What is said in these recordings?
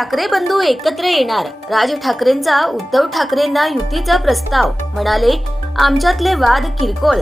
ठाकरे बंधू एकत्र येणार. राज ठाकरेंचा उद्धव ठाकरेंना युतीचा प्रस्ताव म्हणाले आमच्यातले वाद किरकोळ.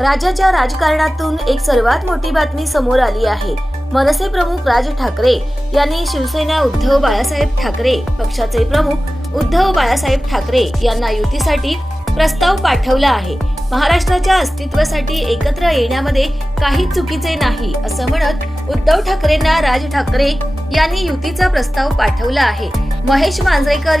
राज्याच्या राजकारणातून एक सर्वात मोठी बातमी समोर आली आहे. मनसे प्रमुख राज ठाकरे यांनी शिवसेना उद्धव बाळासाहेब ठाकरे पक्षाचे प्रमुख उद्धव बाळासाहेब ठाकरे यांना युतीसाठी प्रस्ताव पाठवला आहे. महाराष्ट्राच्या अस्तित्वासाठी एकत्र येण्यामध्ये काही चुकीचे नाही असं म्हणत उद्धव ठाकरेंना राज ठाकरे यांनी युतीचा प्रस्ताव पाठवला आहे. महेश मांजरेकर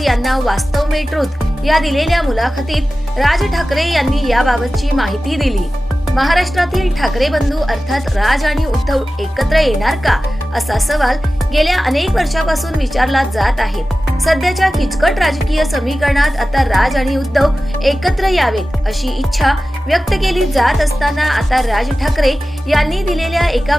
यांना वास्तव मेट्रोत या दिलेल्या मुलाखतीत राज ठाकरे यांनी याबाबतची माहिती दिली. महाराष्ट्रातील ठाकरे बंधू अर्थात राज आणि उद्धव एकत्र येणार का असा सवाल गेल्या अनेक वर्षापासून विचारला जात आहे. सध्याच्या किचकट राजकीय समीकरणात आता राज आणि उद्धव एकत्र यावेत अशी इच्छा व्यक्त केली जात असताना आता राज ठाकरे यांनी दिलेल्या एका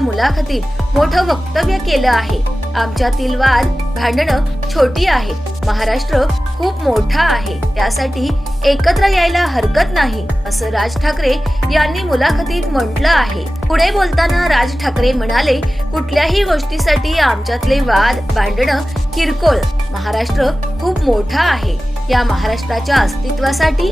मुलाखतीत मोठं वक्तव्य केलं आहे. आमच्यातील वाद भांडणं छोटी आहे महाराष्ट्र खूप मोठा आहे. त्यासाठी एकत्र यायला हरकत नाही असं राज ठाकरे यांनी मुलाखतीत म्हटलं आहे. पुढे बोलताना राज ठाकरे म्हणाले कुठल्याही गोष्टीसाठी आमच्यातले वाद भांडणं किरकोळ. महाराष्ट्र खूप मोठा आहे. या महाराष्ट्राच्या अस्तित्वासाठी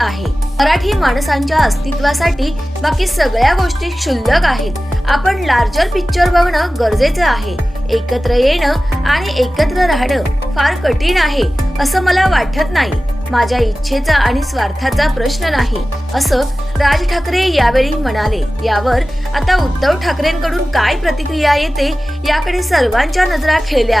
आहे. मराठी माणसांच्या अस्तित्वासाठी बाकी सगळ्या गोष्टी क्षुल्लक आहेत. आपण लार्जर पिक्चर बघणं गरजेचं आहे. एकत्र येणं आणि एकत्र राहणं फार कठीण आहे असं मला वाटत नाही. माझ्या इच्छेचा आणि स्वार्थाचा प्रश्न नाही असं राज ठाकरे यावेळी म्हणाले. यावर आता उद्धव ठाकरेंकडून काय प्रतिक्रिया येते याकडे सर्वांच्या नजरा खेळल्या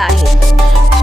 आहेत.